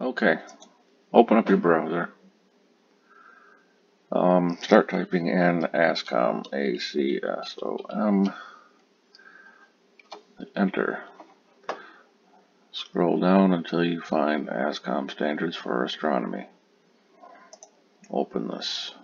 Okay, open up your browser. Um, start typing in ASCOM, A-C-S-O-M, enter. Scroll down until you find ASCOM Standards for Astronomy. Open this.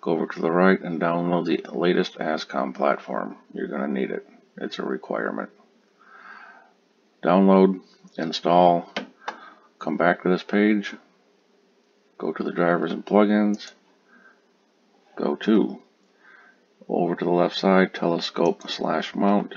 Go over to the right and download the latest ASCOM platform. You're going to need it. It's a requirement. Download, install, come back to this page, go to the drivers and plugins, go to, over to the left side, telescope slash mount,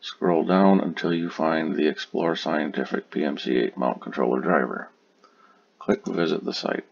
scroll down until you find the Explore Scientific PMC8 mount controller driver. Click visit the site.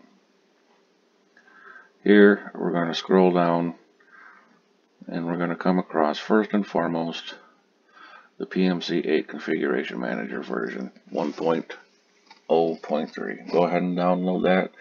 Here we're going to scroll down and we're going to come across first and foremost the PMC8 Configuration Manager version 1.0.3. Go ahead and download that,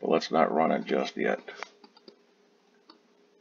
but let's not run it just yet.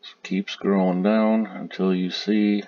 So keep scrolling down until you see,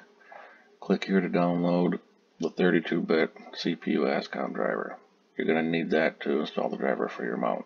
click here to download the 32-bit CPU ASCOM driver. You're going to need that to install the driver for your mount.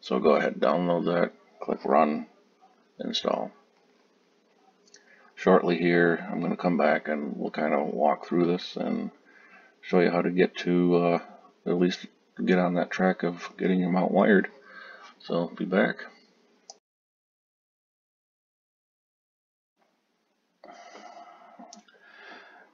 So go ahead, download that click run, install. Shortly here, I'm going to come back and we'll kind of walk through this and show you how to get to uh, at least get on that track of getting your mount wired. So be back.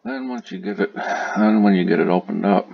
Then once you get it, then when you get it opened up,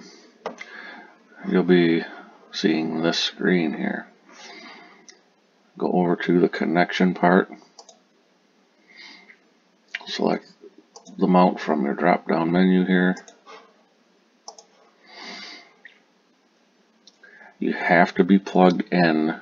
you'll be seeing this screen here go over to the connection part. Select the mount from your drop down menu here. You have to be plugged in.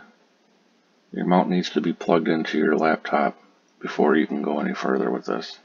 Your mount needs to be plugged into your laptop before you can go any further with this.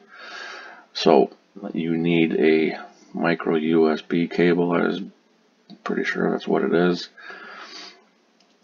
So you need a micro USB cable. I was pretty sure that's what it is.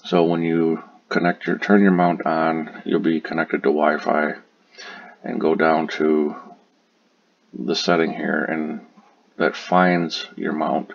So when you connect your, turn your mount on, you'll be connected to Wi-Fi and go down to the setting here and that finds your mount,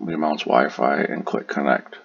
your amounts Wi-Fi and click connect.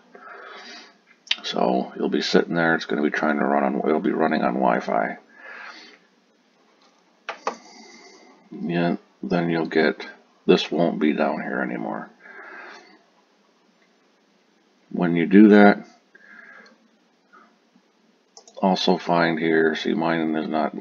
So you'll be sitting there, it's going to be trying to run on, it'll be running on Wi-Fi. Yeah, then you'll get, this won't be down here anymore. When you do that, also find here, see mine is not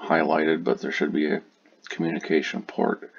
highlighted, but there should be a communication port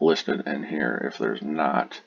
listed in here if there's not.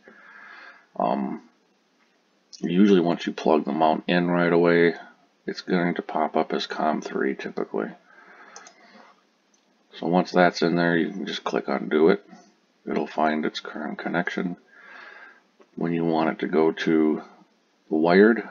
Um, usually once you plug the mount in right away, it's going to pop up as COM3 typically. So once that's in there, you can just click on do it. It'll find its current connection. When you want it to go to wired,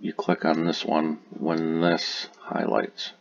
you click on this one when this highlights.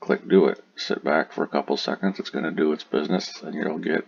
Click do it. Sit back for a couple seconds. It's going to do its business and you'll get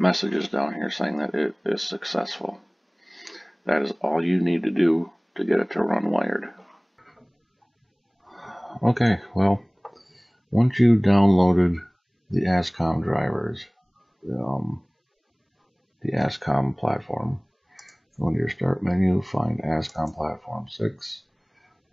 messages down here saying that it is successful. That is all you need to do to get it to run wired. Okay, well, once you downloaded the ASCOM drivers, um, the ASCOM platform, Go to your start menu, find ASCOM Platform 6.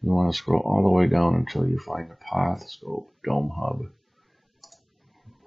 You want to scroll all the way down until you find the Path Scope Dome Hub.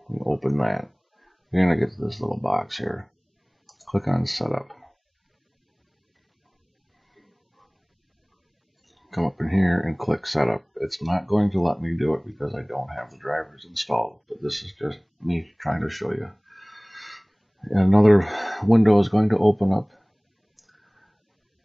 You open that. You're going to get to this little box here. Click on Setup. Come up in here and click Setup. It's not going to let me do it because I don't have the drivers installed, but this is just me trying to show you. Another window is going to open up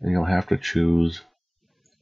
and you'll have to choose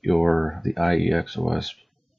your the iEXOS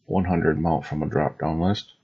100 mount from a drop-down list.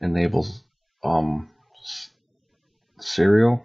Enables um, serial.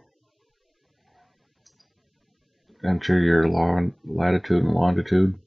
Enter your long, latitude and longitude.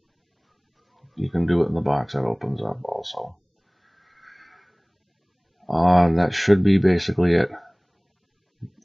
You can do it in the box that opens up also. Uh, that should be basically it.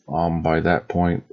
Um, by that point,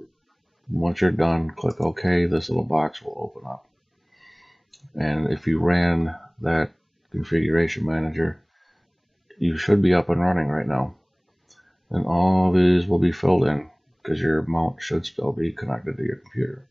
once you're done, click OK. This little box will open up. And if you ran that configuration manager, you should be up and running right now. And all these will be filled in because your mount should still be connected to your computer.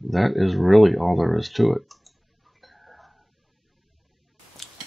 that is really all there is to it.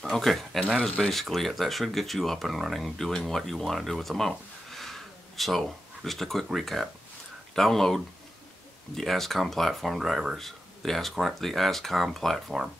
Okay, and that is basically it. That should get you up and running, doing what you want to do with the mount. So, just a quick recap. Download the ASCOM platform drivers, the ASCOM, the ASCOM platform.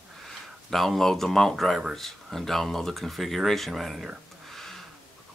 Download the mount drivers and download the configuration manager.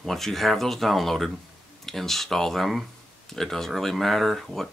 Once you have those downloaded, install them. It doesn't really matter what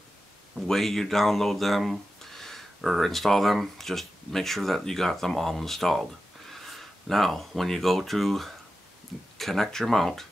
way you download them or install them, just make sure that you got them all installed. Now, when you go to connect your mount,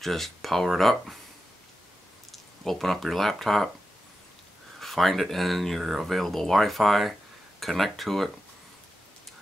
just power it up, open up your laptop, find it in your available Wi-Fi, connect to it,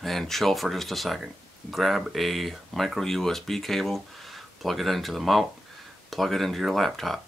and chill for just a second. Grab a micro USB cable, plug it into the mount, plug it into your laptop.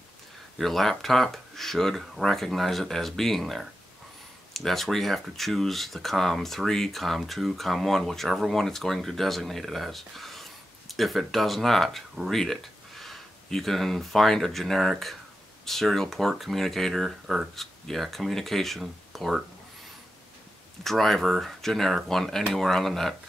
Your laptop should recognize it as being there. That's where you have to choose the COM3, COM2, COM1, whichever one it's going to designate it as. If it does not, read it. You can find a generic serial port communicator, or yeah, communication port driver, generic one, anywhere on the net.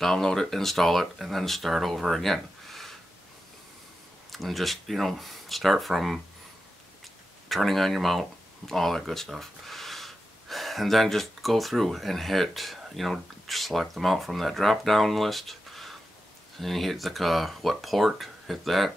Download it, install it, and then start over again. And just, you know, start from turning on your mount, all that good stuff. And then just go through and hit you know select the mount from that drop down list. And you hit the uh, what port hit that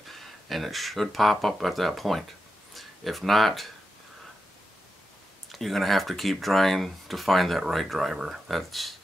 and it should pop up at that point. If not you're gonna have to keep trying to find that right driver. That's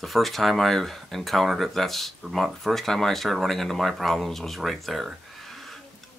the first time I encountered it that's the first time I started running into my problems was right there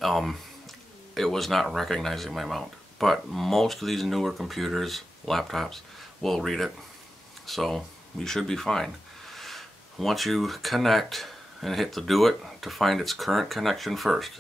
um, it was not recognizing my mount but most of these newer computers laptops will read it. So you should be fine. Once you connect and hit the do it to find its current connection first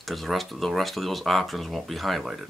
because the rest of the rest of those options won't be highlighted.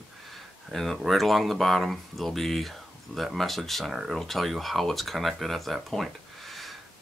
And right along the bottom there'll be that message center. It'll tell you how it's connected at that point.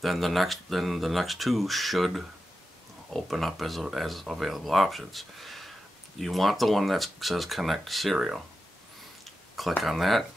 Then the next then the next two should open up as, as available options. You want the one that says connect serial. Click on that,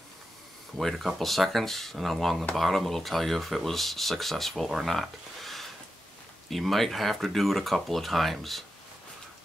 wait a couple seconds, and along the bottom it'll tell you if it was successful or not. You might have to do it a couple of times.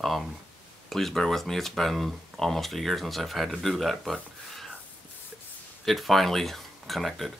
Um, please bear with me, it's been almost a year since I've had to do that, but it finally connected.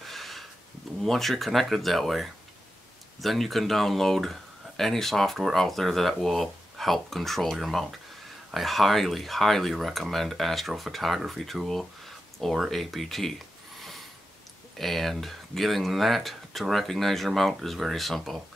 Once you're connected that way, then you can download any software out there that will help control your mount. I highly, highly recommend Astrophotography Tool or APT. And getting that to recognize your mount is very simple.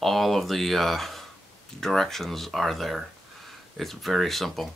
All of the uh, directions are there. It's very simple.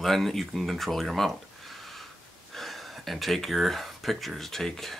Then you can control your mount and take your pictures, take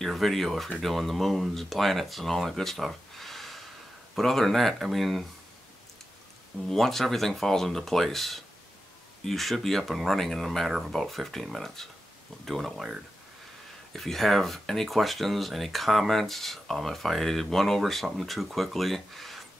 your video if you're doing the moons, planets, and all that good stuff. But other than that, I mean, once everything falls into place, you should be up and running in a matter of about 15 minutes doing it wired. If you have any questions, any comments, um, if I went over something too quickly,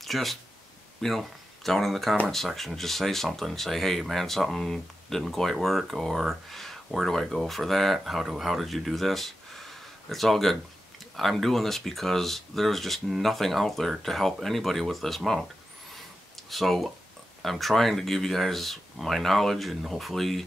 just, you know, down in the comments section, just say something. Say, hey man, something didn't quite work, or where do I go for that? How do how did you do this? It's all good. I'm doing this because there's just nothing out there to help anybody with this mount. So I'm trying to give you guys my knowledge and hopefully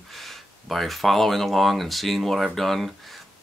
by following along and seeing what I've done,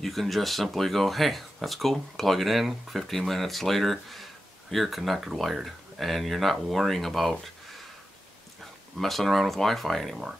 you can just simply go, hey, that's cool, plug it in, 15 minutes later, you're connected wired and you're not worrying about messing around with Wi-Fi anymore.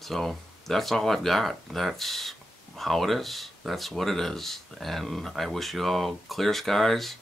So that's all I've got. That's how it is. That's what it is. And I wish you all clear skies.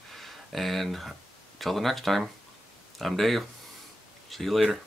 And till the next time, I'm Dave. See you later.